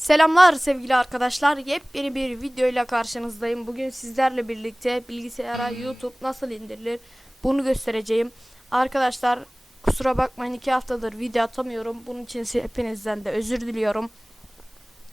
Selamlar sevgili arkadaşlar. Yepyeni bir videoyla karşınızdayım. Bugün sizlerle birlikte bilgisayara YouTube nasıl indirilir bunu göstereceğim. Arkadaşlar kusura bakmayın iki haftadır video atamıyorum. Bunun için hepinizden de özür diliyorum.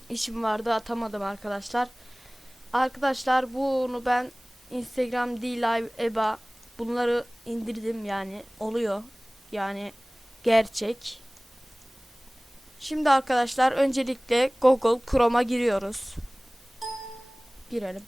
İşim vardı atamadım arkadaşlar. Arkadaşlar bunu ben Instagram, D-Live, EBA bunları indirdim yani oluyor. Yani gerçek. Şimdi arkadaşlar öncelikle Google Chrome'a giriyoruz. Girelim.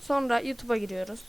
Sonra YouTube'a giriyoruz.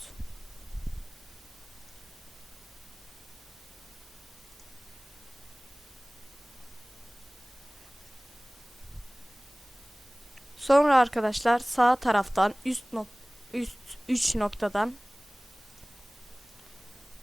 Sonra arkadaşlar sağ taraftan üst nok üst 3 noktadan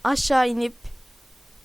aşağı inip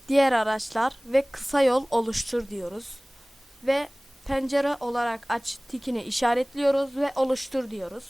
diğer araçlar ve kısa yol oluştur diyoruz. Ve pencere olarak aç tikini işaretliyoruz ve oluştur diyoruz.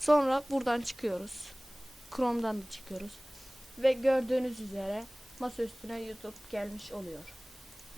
Sonra buradan çıkıyoruz. Chrome'dan da çıkıyoruz. Ve gördüğünüz üzere masa üstüne YouTube gelmiş oluyor.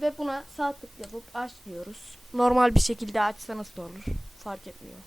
Ve buna sağ tık yapıp aç diyoruz. Normal bir şekilde açsanız da olur. Fark etmiyor.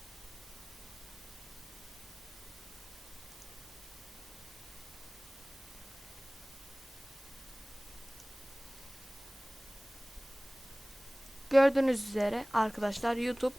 Gördüğünüz üzere arkadaşlar YouTube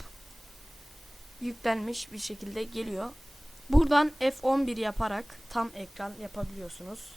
yüklenmiş bir şekilde geliyor. Buradan F11 yaparak tam ekran yapabiliyorsunuz.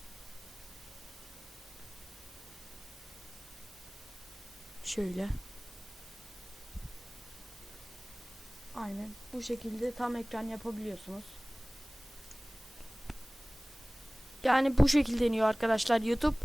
Şöyle. Aynen bu şekilde tam ekran yapabiliyorsunuz. Yani bu şekilde iniyor arkadaşlar YouTube.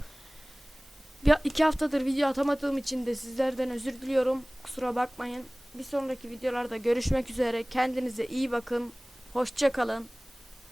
Bir iki haftadır video atamadığım için de sizlerden özür diliyorum. Kusura bakmayın. Bir sonraki videolarda görüşmek üzere. Kendinize iyi bakın. Hoşça kalın.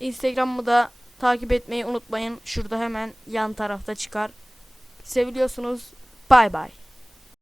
Instagram'ımı da takip etmeyi unutmayın. Şurada hemen yan tarafta çıkar. Seviliyorsunuz. Bay bay.